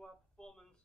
to our performance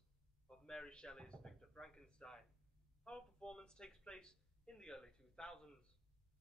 of Mary Shelley's Victor Frankenstein. Our performance takes place in the early 2000s.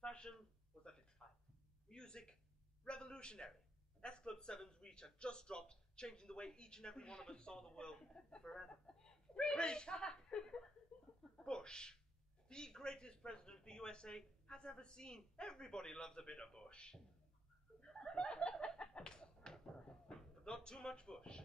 Fashion was at its height. Music, revolutionary. S Club 7's reach had just dropped, changing the way each and every one of us saw the world forever. Reach! Bush, the greatest president the USA has ever seen. Everybody loves a bit of Bush. But not too much Bush.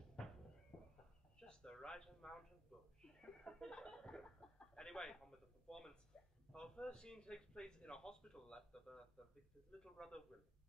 Just the right amount of Bush. Anyway, on with the performance. Our first scene takes place in a hospital at the birth of Victor's little brother Willie.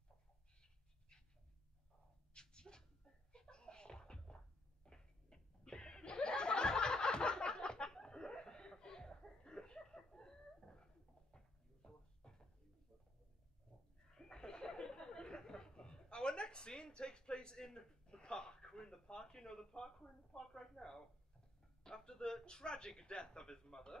The tragic death of his mother,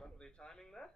lovely timing there,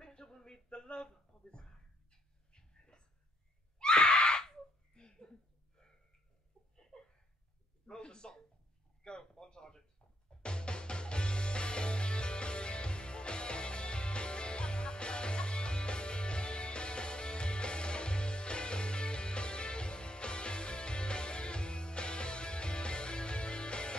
Victor will meet the love of his life. Roll the song.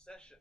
obsession.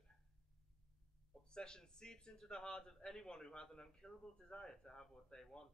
Obsession seeps into the heart of anyone who has an unkillable desire to have what they want.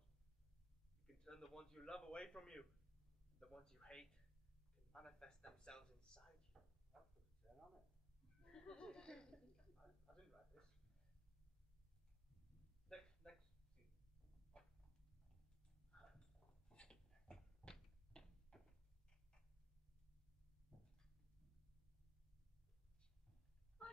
You can turn the ones you love away from you, and the ones you hate can manifest themselves inside you. That's turn on it.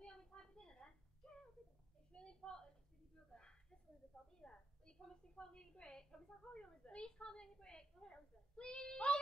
It's really important to be broken. Yes, Elizabeth, I'll be there. Will you promise to call me in the break? Promise I'll call you, Elizabeth. Please call me in the break. Okay, Elizabeth. Please! Oh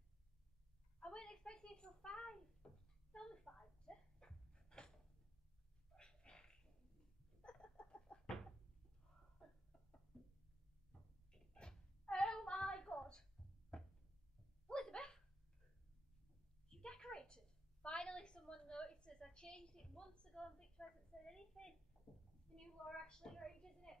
Changed it months ago and Victor hasn't said anything. It's the new Laura Ashley range, isn't it?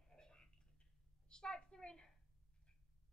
Stripes are in.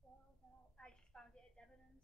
Well, no, I just found it at Debenhams.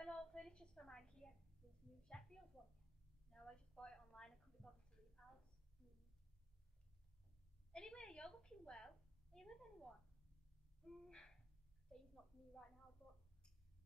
And all furniture's from IKEA. This new Sheffield one. No, I just bought it online. I couldn't be bothered to leave house. Anyway, you're looking well. Are you with anyone? Mm, Dane's not for me right now, but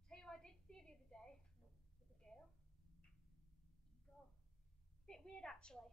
tell you what I did see the other day with a girl. Go. Bit weird actually.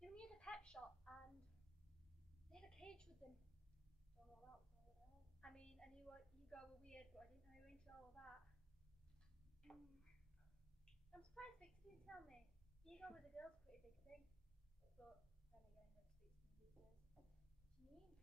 They were near the pet shop and they had a cage with them. Don't know what that was all about. I mean, I knew what you go were weird, but I didn't know you were into all of that. Mm, I'm surprised Victor didn't tell me. Igor with a girl's a pretty big thing. But then again, he never speaks to me these days. what do you mean?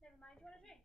Never mind, do you want a drink?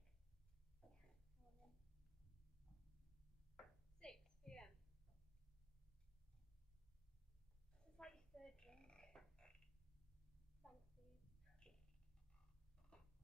Go on then. 6 pm. This is like your third drink. Thanks, please.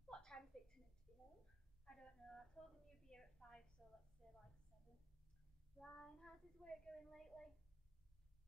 What time's Victor meant to be home? I don't know. I told him you'd be here at 5, so let's say like 7. Ryan, how's his work going lately?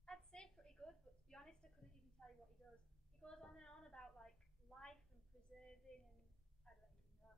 I'd say pretty good, but to be honest, I couldn't even tell you what he does. He goes on and on about like life and preserving and I don't even know.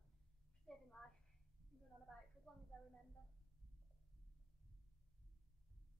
Saving life. Been going on about it for as long as I remember.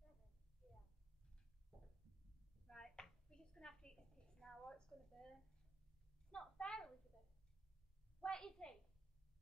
Seven? Yeah. Right, we're just gonna have to eat this pizza now or it's gonna burn. It's not fair, Elizabeth. Where is he?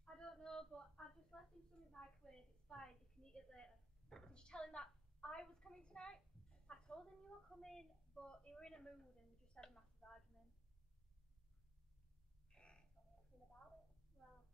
I don't know, but I've just left him some in the microwave. It's fine, you can eat it later. Did you tell him that I was coming tonight? I told him you were coming, but he were in a mood and we just had a massive argument. Tell me everything about it. Well,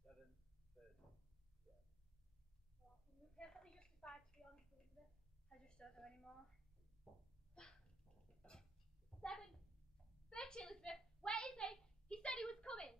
Seven thirty. Well, you were perfectly justified to be honest, Elizabeth. I just don't know anymore. Seven. Thirty, Elizabeth. Where is he? He said he was coming.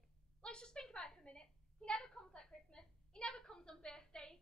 Let's just think about it for a minute. He never comes at Christmas. He never comes on birthdays.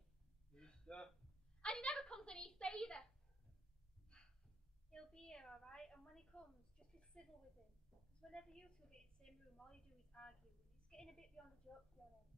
Easter. And he never comes on Easter either. He'll be here, alright? And when he comes, just be civil with him. Because whenever you two get in the same room, all you do is argue. And it's getting a bit beyond the joke, to be honest.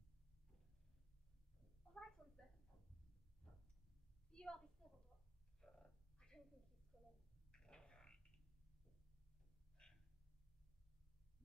All right, Elizabeth. You all be civil, but I don't think he's coming.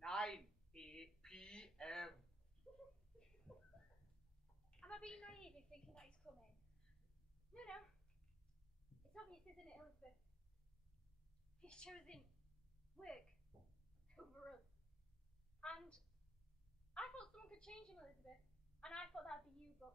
Nine. Eight p.m. Being naive in thinking that he's coming? No, no. It's obvious, isn't it, Elizabeth? He's chosen work over us. And I thought someone could change him, Elizabeth. And I thought that'd be you, but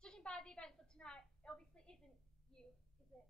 judging by the events of tonight, it obviously isn't you, is it?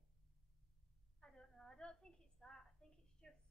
I don't know. I don't think it's that. I think it's just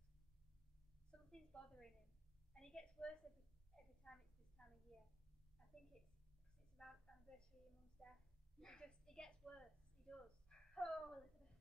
something's bothering him. And it gets worse every, every time it's this time of year. I think it's because it's around the anniversary of your mum's death. It just, it gets worse. It does. Oh, Elizabeth.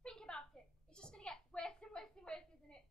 Think about it. It's just going to get worse and worse and worse, isn't it?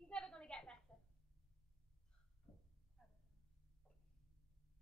He's never going to get better. I don't know.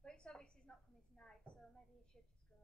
But it's obvious he's not coming tonight, so maybe he should just go.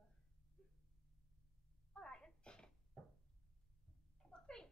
All right then. But think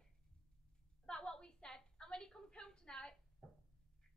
about what we said, and when he comes home tonight,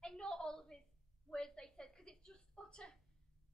ignore all of his words they said because it's just utter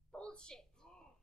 bullshit.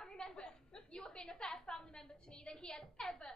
And remember, you have been a better family member to me than he has ever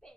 been.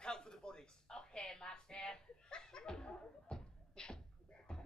Look out for the bodies. Okay, master. I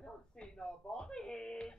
don't see no bodies.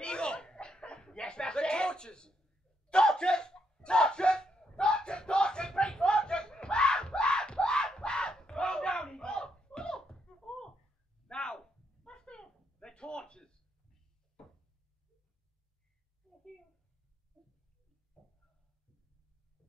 Igor! Yes, The master. Torches! Torches! Torches!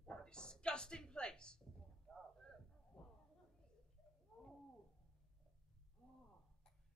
What a disgusting place.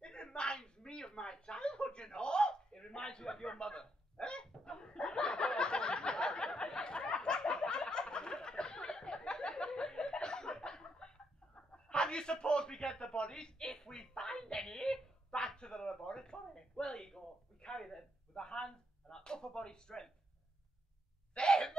It reminds me of my childhood, you know. It reminds me of your mother. Eh? How do you suppose we get the bodies, if we find any, back to the laboratory? Well, Igor, we carry them with our hands and our upper body strength. Then?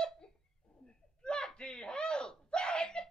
Bloody hell! Then?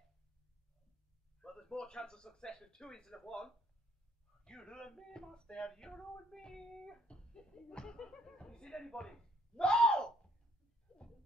Well, there's more chance of success with two instead of one. You ruined me, Master. You ruined me. Have you seen anybody? No!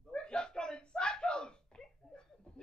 We've just gone in circles.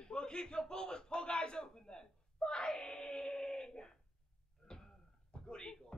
Well, keep your bulbous pug eyes open then. Fine. Good, Igor.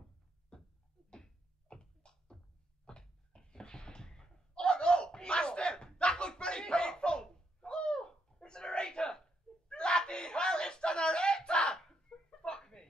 Oh no, Igor. Master! That looked very Eagle. painful. Oh, It's an orator. bloody hell! It's the narrator. Fuck me.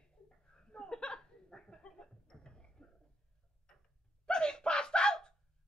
But he's passed out.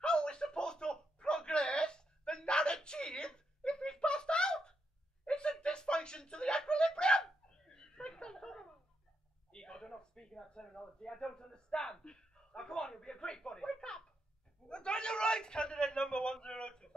How are we supposed to progress the narrative if he's passed out? It's a dysfunction to the equilibrium. Igor, do not speak in that terminology. I don't understand. Now, come on, you'll be a great body. Wake up. On your right, candidate number 102.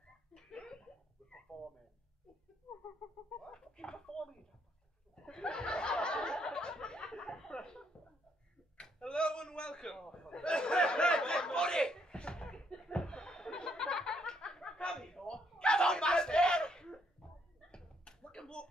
We're performing. Keep performing. Hello and welcome. Dead body. Come, Igor. Come on, Master. Look and walk.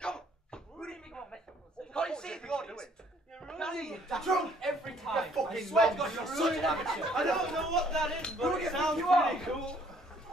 Come on. Who do you think I'm messing with? What is it you're doing? You're Drunk every time. You fucking I swear to mom. God, you're such an amateur. I don't know what that is, but Who it sounds you pretty are? cool.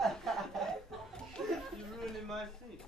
You're ruining my scene.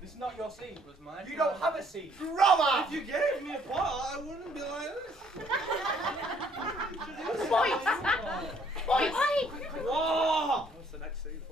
This is not your scene, it was mine. You don't have a seat. Drummer. If you gave me a part, I wouldn't be like this. Boys! Boys! Whoa! What's the next scene for?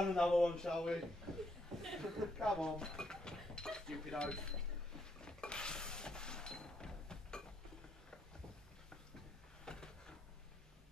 Find another one, shall we? Come on. Stupid.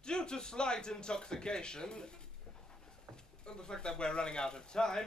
Due to slight intoxication and the fact that we're running out of time,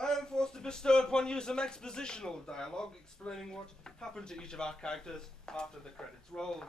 I am forced to bestow upon you some expositional dialogue explaining what happened to each of our characters after the credits rolled.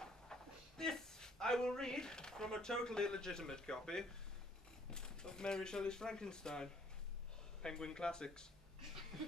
This I will read from a totally legitimate copy of Mary Shelley's Frankenstein. Penguin Classics.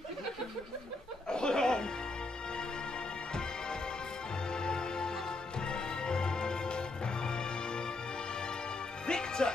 Victor!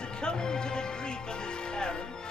Succumbing to the grief of his parents,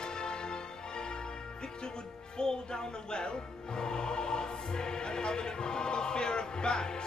Victor would fall down a well and have an incredible fear of bats.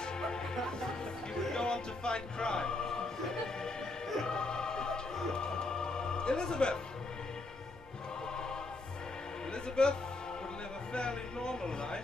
he would go on to fight crime. Elizabeth! Elizabeth would live a fairly normal life,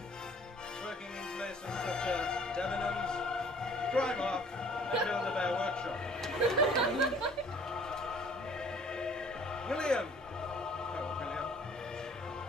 working in places such as Debenhams, Primark, and Build-A-Bear Workshop. William! Oh, William.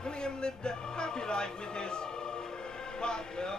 William lived a happy life with his partner.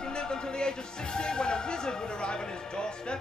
He lived until the age of 60 when a wizard would arrive on his doorstep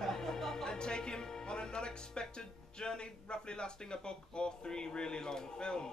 and take him on an unexpected journey, roughly lasting a book or three really long films.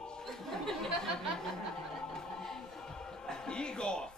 Igor.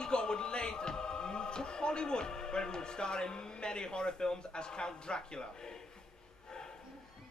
Igor would later move to Hollywood, where he would star in many horror films as Count Dracula.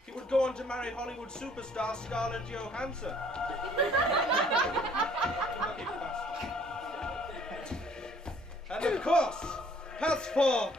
He would go on to marry Hollywood superstar Scarlett Johansson. And of course, who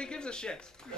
really gives a shit?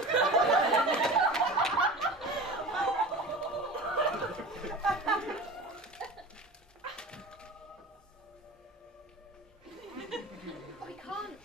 We can't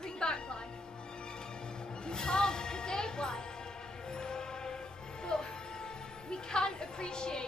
bring back life. We can't life. But we can appreciate